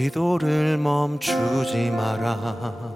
기도를 멈추지 마라.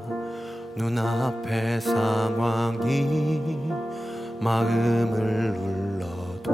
눈앞의 상황이 마음을 눌러도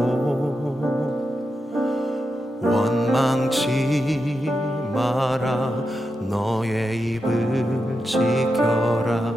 원망치 마라. 너의 입을 지켜라.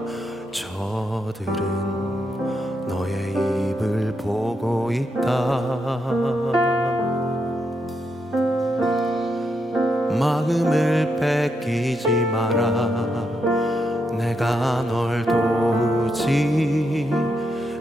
저들은 너의 입을 보고 있다 마음을 뺏기지 마라. 내가 널 도우지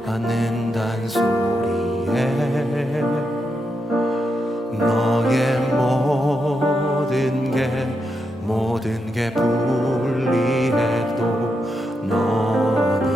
않는단 소리에 너의 모든 게 모든 게 불리해도 너는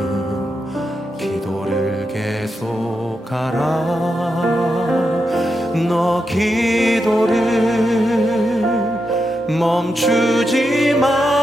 기도를 계속하라. 너 기도를 멈추지 마라.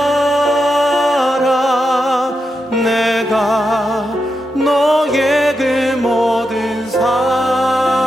내가 너의 그 모든 상황을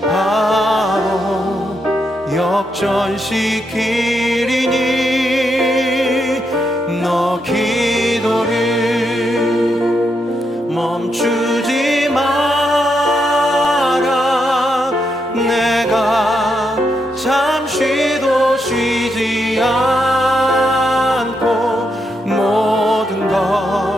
바로 역전시키리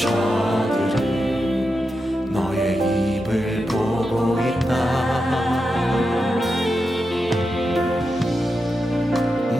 저들은 너의 입을 보고 있다.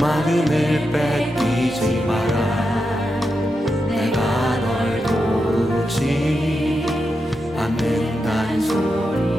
마음을 뺏기지 마라. 내가 널 도우지 않는단 소리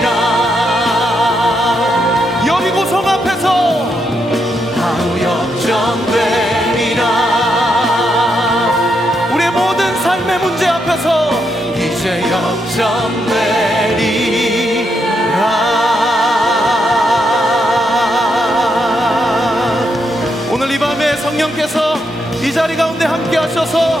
하셔서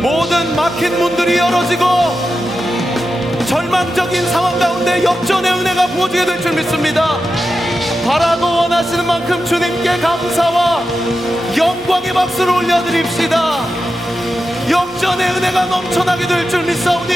모든 막힌 문들이 열어지고 절망적인 상황 가운데 역전의 은혜가 부어지게 될 줄 믿습니다. 바라고 원하시는 만큼 주님께 감사와 영광의 박수를 올려드립시다. 역전의 은혜가 넘쳐나게 될 줄 믿사오니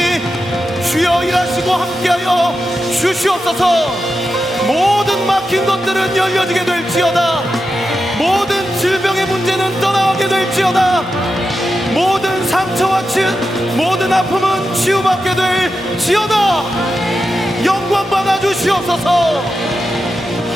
주여 일하시고 함께하여 주시옵소서 모든 막힌 것들은 열려지게 될지어다 모든 될지어다 모든 상처와 치, 모든 아픔은 치유받게 될지어다. 영광 받아 주시옵소서.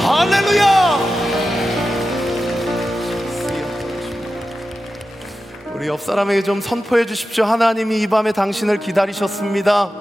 할렐루야. 우리 옆 사람에게 좀 선포해 주십시오. 하나님이 이 밤에 당신을 기다리셨습니다.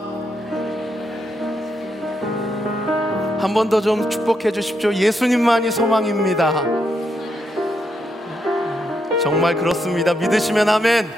한 번 더 좀 축복해 주십시오. 예수님만이 소망입니다 정말 그렇습니다. 믿으시면 아멘.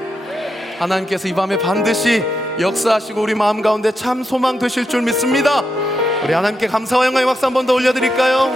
하나님께서 이 밤에 반드시 역사하시고 우리 마음 가운데 참 소망 되실 줄 믿습니다. 우리 하나님께 감사와 영광의 박수 한 번 더 올려드릴까요?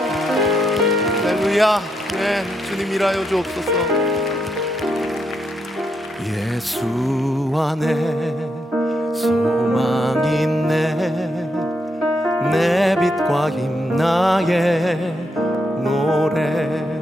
할렐루야. 네, 주님 일하여 주옵소서. 예수 안에 소망 있네 내 빛과 힘 나의 노래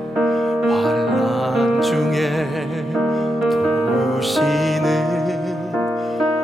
중에 도우시는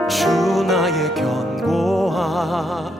주 나의 견고한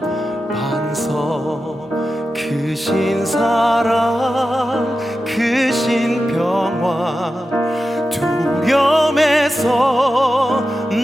반석 크신 사랑 크신 평화 두려움에서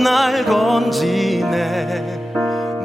날 건지네.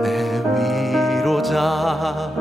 내 위로자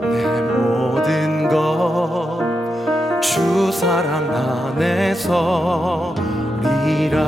내 주 사랑 안에서 리라.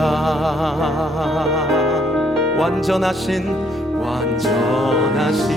완전하신 완전하신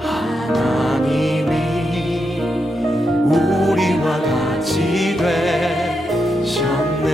하나님이 우리와 같이 되셨네.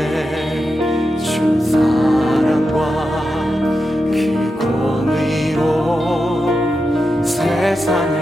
주 사랑과 그 공의로 세상을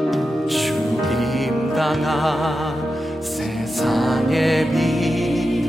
죽임당한 세상의 빛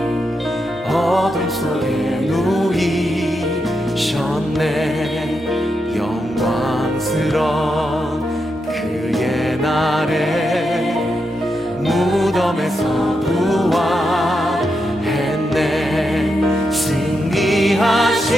어둠 속에 누이셨네. 영광스러운 그의 날에 무덤에서 부활했네. 승리하신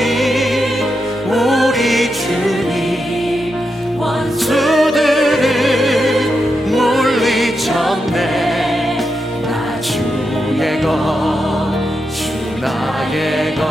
것 주 나의 것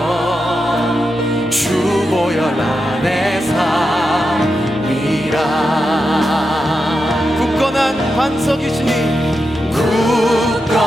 주 보혈 안에 살리라. 굳건한 반석이시니 굳건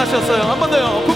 일어나셨어요. 한 번 더요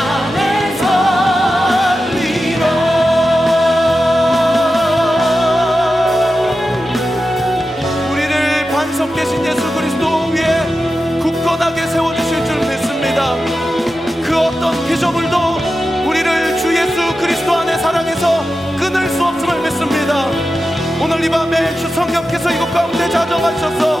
자정하셔서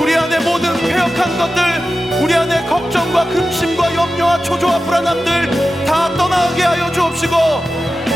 우리 안에 모든 폐역한 것들, 우리 안에 걱정과 근심과 염려와 초조와 불안함들 다 떠나게 하여 주옵시고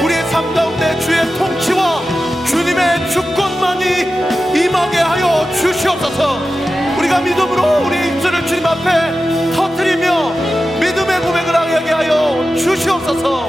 우리의 삶 가운데 주의 통치와 주님의 주권만이 임하게 하여 주시옵소서. 우리가 믿음으로 우리 입술을 주님 앞에 터뜨리며 믿음의 고백을 하게 하여 주시옵소서.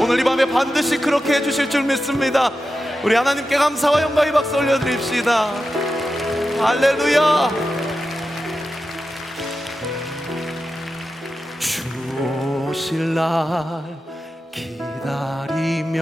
오늘 이 밤에 반드시 그렇게 해주실 줄 믿습니다. 우리 하나님께 감사와 영광의 박수 올려드립시다 할렐루야. 주 오실 날 기다리며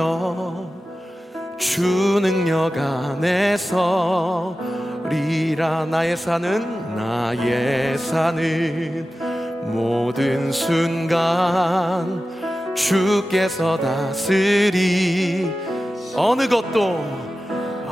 주 능력 안에서 리라 나의 사는 나의 사는 모든 순간 주께서 다스리 어느 것도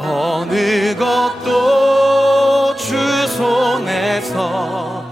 어느 것도 주 손에서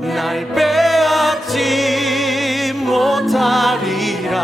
날 빼앗지 못하리라.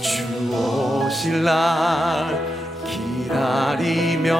주 오실 날 기다리며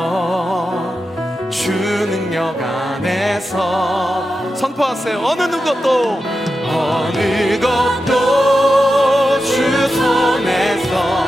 주 능력 안에서 선포하세요. 어느 것도 어느 것도 주 손에서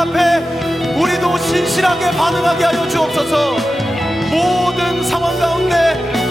앞에 우리도 신실하게 반응하게 하여 주옵소서. 모든 상황 가운데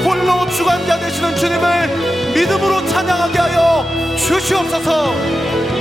홀로 주관자 되시는 주님을 믿음으로 찬양하게 하여 주시옵소서.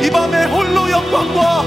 이 밤에 홀로 영광과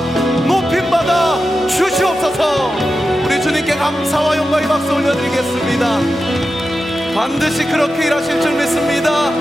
높임 받아 주시옵소서. 우리 주님께 감사와 영광의 박수 올려드리겠습니다. 반드시 그렇게 일하실 줄 믿습니다.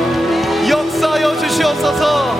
역사하여 주시옵소서.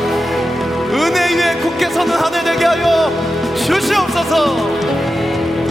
은혜 위에 굳게 서는 한해 되게 하여 주시옵소서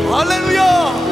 할렐루야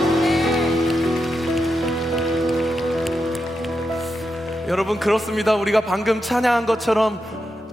여러분 그렇습니다. 우리가 방금 찬양한 것처럼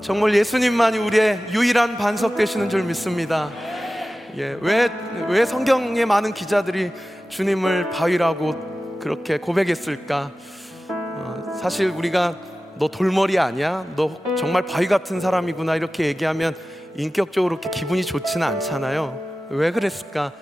정말 예수님만이 우리의 유일한 반석 되시는 줄 믿습니다. 예, 왜, 왜 성경에 많은 기자들이 주님을 바위라고 그렇게 고백했을까? 어, 사실 우리가 너 돌머리 아니야? 너 정말 바위 같은 사람이구나 이렇게 얘기하면 인격적으로 그렇게 기분이 좋지는 않잖아요. 왜 그랬을까?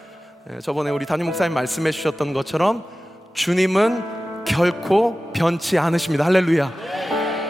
예, 저번에 우리 담임 목사님 말씀해 주셨던 것처럼 주님은 결코 변치 않으십니다. 할렐루야.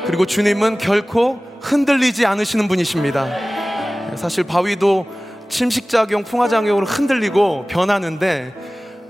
그리고 주님은 결코 흔들리지 않으시는 분이십니다. 예, 사실 바위도 침식작용, 풍화작용으로 흔들리고 변하는데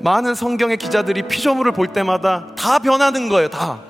많은 성경의 기자들이 피조물을 볼 때마다 다 변하는 거예요. 다.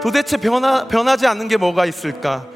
도대체 변하, 변하지 않는 게 뭐가 있을까?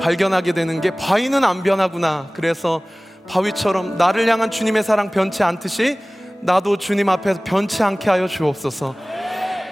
발견하게 되는 게 바위는 안 변하구나. 그래서 바위처럼 나를 향한 주님의 사랑 변치 않듯이 나도 주님 앞에서 변치 않게 하여 주옵소서.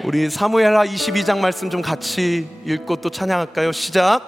우리 사무엘하 22장 말씀 좀 같이 읽고 또 찬양할까요? 시작.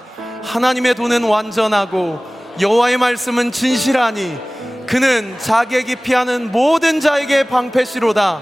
하나님의 도는 완전하고 여호와의 말씀은 진실하니 그는 자객이 피하는 모든 자에게 방패시로다.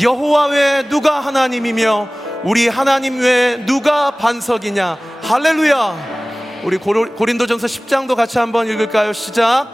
여호와 외에 누가 하나님이며 우리 하나님 외에 누가 반석이냐? 할렐루야. 우리 고린도전서 10장도 같이 한번 읽을까요? 시작.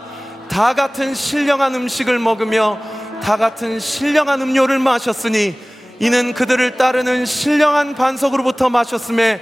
다 같은 신령한 음식을 먹으며 다 같은 신령한 음료를 마셨으니 이는 그들을 따르는 신령한 반석으로부터 마셨음에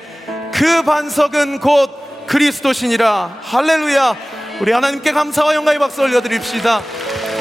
그 반석은 곧 그리스도시니라. 할렐루야. 우리 하나님께 감사와 영광의 박수 올려드립시다.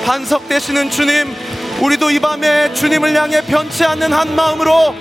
반석 되시는 주님, 우리도 이 밤에 주님을 향해 변치 않는 한 마음으로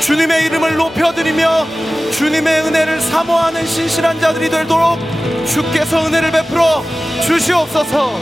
주님의 이름을 높여드리며 주님의 은혜를 사모하는 신실한 자들이 되도록 주께서 은혜를 베풀어 주시옵소서.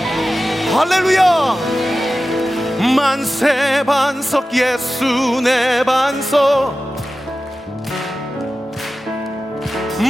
할렐루야. 만세 반석 예수 내 반석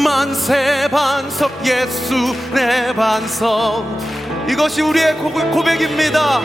만세 반석 예수 내 반석 이것이 우리의 고백입니다.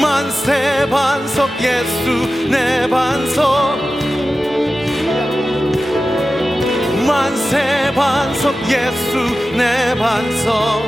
만세 반석 예수 내 반석. 만세 반석 예수 내 반석.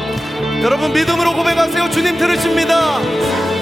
여러분 믿음으로 고백하세요. 주님 들으십니다.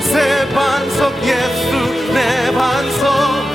새 반석 예수 내 반석.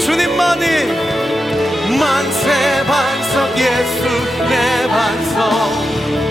주님만이 만세 반석 예수 내 반석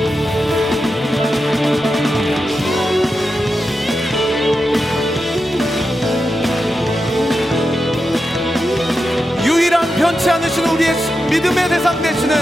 믿음의 대상 되시는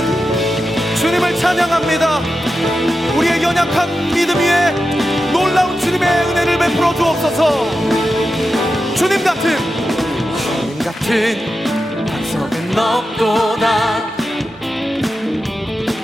주님을 찬양합니다. 우리의 연약한 믿음 위에 놀라운 주님의 은혜를 베풀어 주옵소서. 주님 같은 주님 같은 없도다.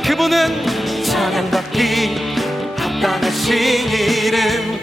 그분은 찬양받기 합당하신 이름.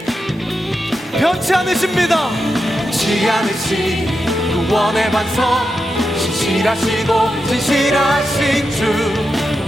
변치 않으십니다. 변치 않으신 구원의 반석 신실하시고 진실하신 주.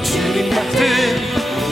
주님 같은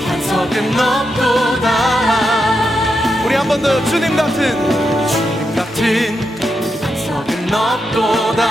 반석은 없도다. 우리 한 번 더 주님 같은. 주님 같은 반석은 없도다.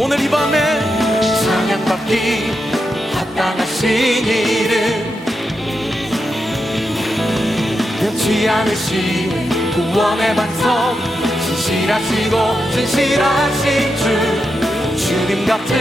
오늘 이 밤에 찬양받기 합당하신 이름. 변치 않으신 구원의 반석 진실하시고 진실하신 주 주님 같은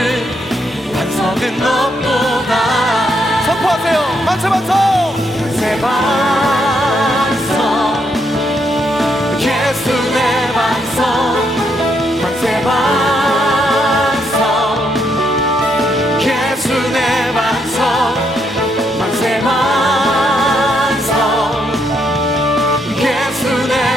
반석은 없도다. 선포하세요. 만세 반석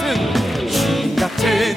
같은 신 같은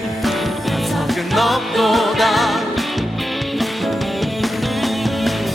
성은 넘도다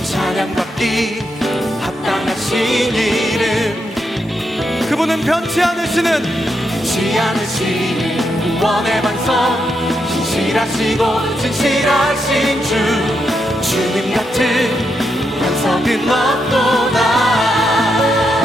찬양받기 합당하신 이름. 그분은 변치 않으시는 변치 않으시는 구원의 방송 진실하시고 진실하신 주 주님 같은 반석은 없도다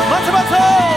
맞춰 맞춰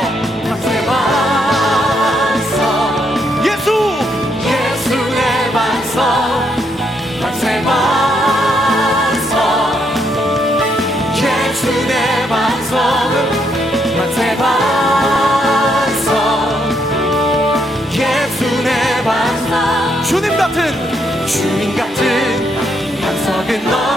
같은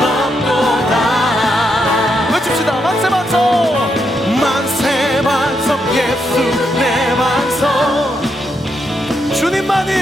없도다 외칩시다. 만세 만세. 만세 반석 예수 내 반석. 주님만이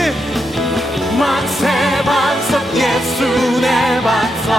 만세 반석 예수 내 반석.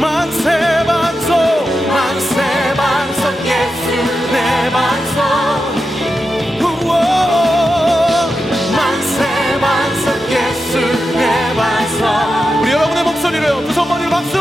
만세 만세 만세 반석 예수 내 우와. 만세 반석 예수 내 반석 목소리로 두 손 머리 박수!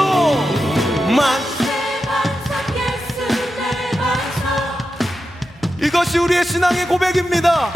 만세 이것이 우리의 신앙의 고백입니다.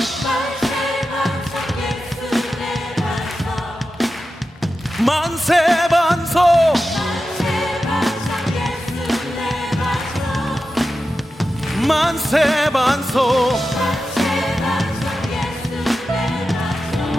만세 반석. 만세 반석.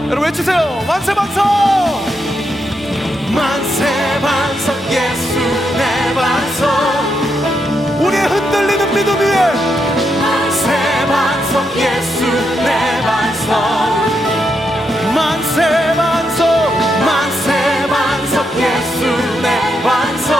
여러분 외치세요. 만세 반석 만세 반석 예수 내 반석. 우리의 흔들리는 믿음 위에 만세 반석 예수 내 반석. 만세 반석 만세 반석 예수 내 반석.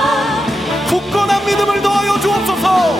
굳건한 믿음을 더하여 주옵소서.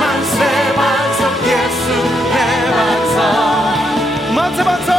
만세 반석 예수 내 반석. 만세 반석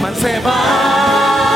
만세 반석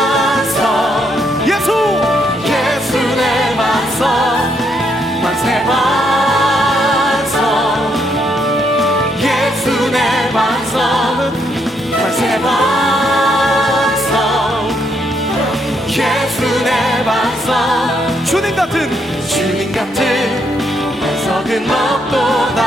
주님 같은. 주님 같은 반석은 없도다.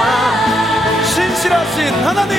신실하신 하나님.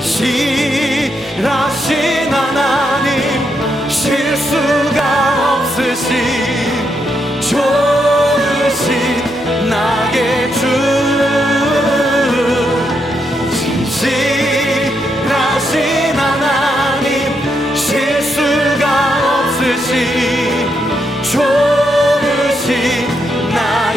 신실하신 하나님 실수가 없으신 좋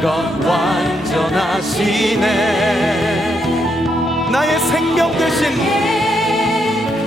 것 완전하시네. 나의 생명 되신.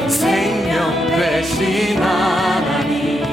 생명 되신 하나님.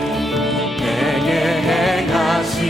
내게 행하신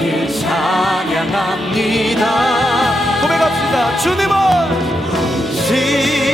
일 찬양합니다. 고백합시다. 주님은 실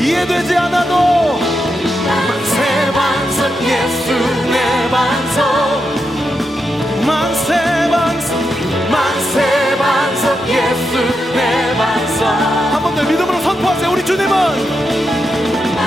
이해되지 않아도 만세 반석 예수 내 반석. 만세 반석 만세 반석 예수 내 반석. 한 번 더 믿음으로 선포하세요 우리 주님은.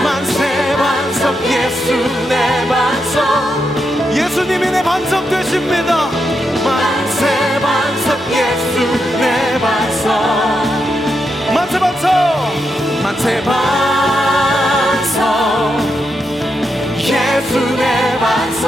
만세 반석 예수 내 반석. 예수님이 내 반석 되십니다. 만세 반석 예수 내 반석. 만세 반석 만세 반석 예수 내 반석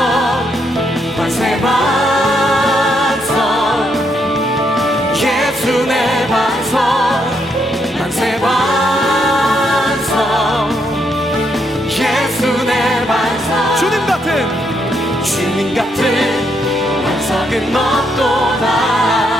만세 반석 예수 내 반석 만세 반석 예수 내 반석 주님 같은. 주님 같은. 반석은 없도다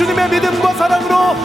주님의 믿음과 사랑으로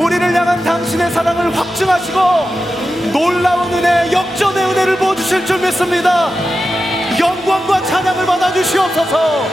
우리를 향한 당신의 사랑을 확증하시고 놀라운 은혜 역전의 은혜를 부어주실 줄 믿습니다. 영광과 찬양을 받아주시옵소서.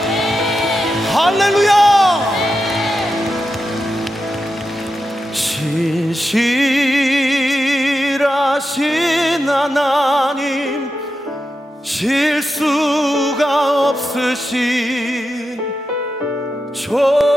할렐루야! 진실하신 하나님 실수가 없으신 좋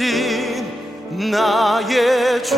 으신 나의 주.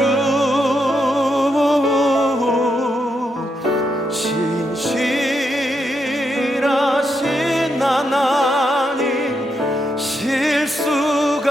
진실하신 하나님 실수가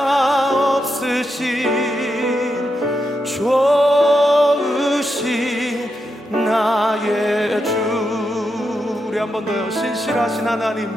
없으신 좋으신 나의 주. 우리 한 번 더요. 신실하신 하나님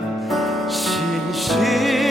신실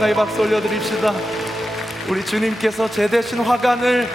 영광의 박수 올려드립시다. 우리 주님께서 제 대신 화관을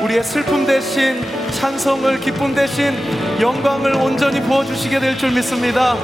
우리의 슬픔 대신 찬송을 기쁨 대신 영광을 온전히 부어주시게 될 줄 믿습니다.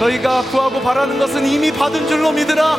너희가 구하고 바라는 것은 이미 받은 줄로 믿으라.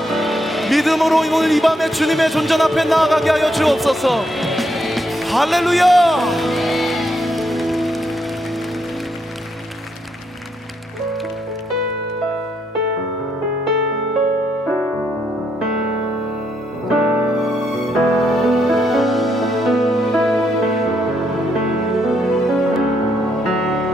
믿음으로 오늘 이 밤에 주님의 존전 앞에 나아가게 하여 주옵소서. 할렐루야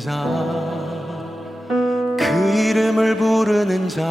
자 그 이름을 부르는 자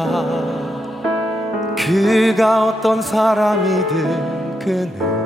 그가 어떤 사람이든 그는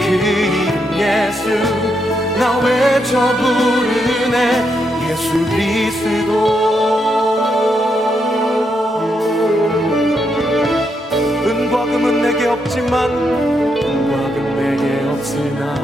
그 이름 예수 나 외쳐 부르네 예수 그리스도. 은과 금은 내게 없지만 은과 금 내게 없으나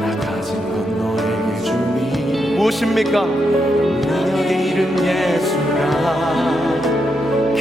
나 가진 건 너에게 주니. 무엇입니까? 나의 이름 예수라. 그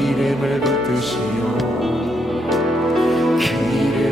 이름을 붙드시오.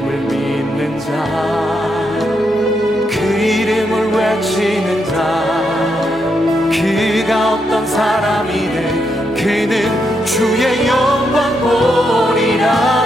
이름을 믿는 자, 그 이름을 외치는 자, 그가 어떤 사람이든 그는 주의 영광 보리라.